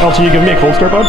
LT, you giving me a cold start, bud?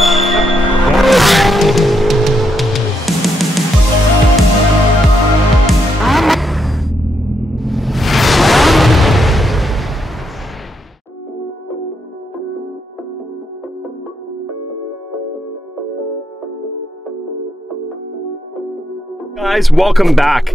Guys, welcome back.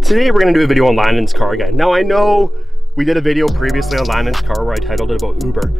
Today we're gonna do a video on Landon's car again. Now I know we did a video previously on Landon's car where I titled it about Uber.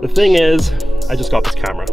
The thing is, I just got this camera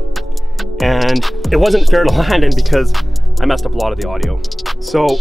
and it wasn't fair to Landon because I messed up a lot of the audio. So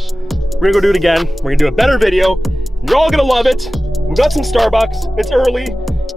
we're gonna go do it again. We're gonna do a better video. You're all gonna love it. We got some Starbucks. It's early.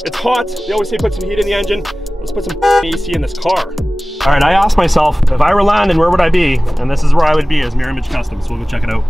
It's hot. They always say put some heat in the engine. Let's put some AC in this car. All right, I asked myself, if I were Landon, where would I be? And this is where I would be as Mirror Image Custom, so we'll go check it out.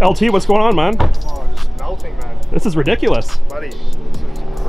LT, what's going on, man? Oh, just melting, man. This is ridiculous. Buddy, is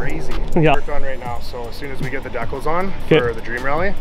crazy. Yeah. Worked on right now, so as soon as we get the decals on Okay. for the Dream Rally,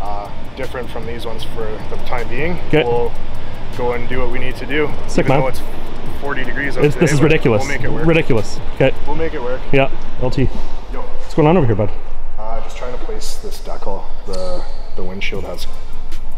uh, different from these ones for the time being, Okay. we'll go and do what we need to do. Sick, even man. though it's 40 degrees out this is ridiculous. We'll make it work. Ridiculous. Okay. We'll make it work. Yeah, LT. Yo. What's going on over here, bud? Uh, just trying to place this decal. The the windshield has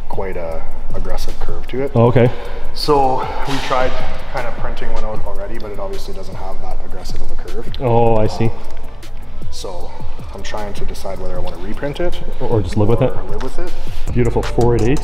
quite a aggressive curve to it. Oh, okay. So we tried kind of printing one out already, but it obviously doesn't have that aggressive of a curve. Oh, I see. So I'm trying to decide whether I want to reprint it Or just live with it. live with it. Beautiful 488.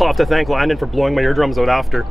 I'll have to thank Landon for blowing my eardrums out after.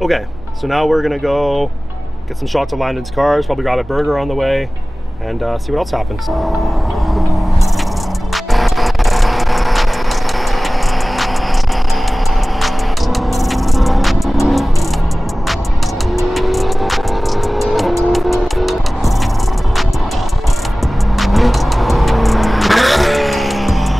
Okay, so now we're gonna go get some shots of Landon's cars, probably grab a burger on the way, and uh, see what else happens.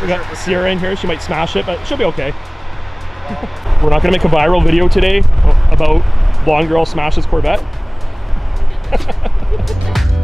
We got Sierra in here. She might smash it, but she'll be okay. We're not gonna make a viral video today about blonde girl smashes Corvette.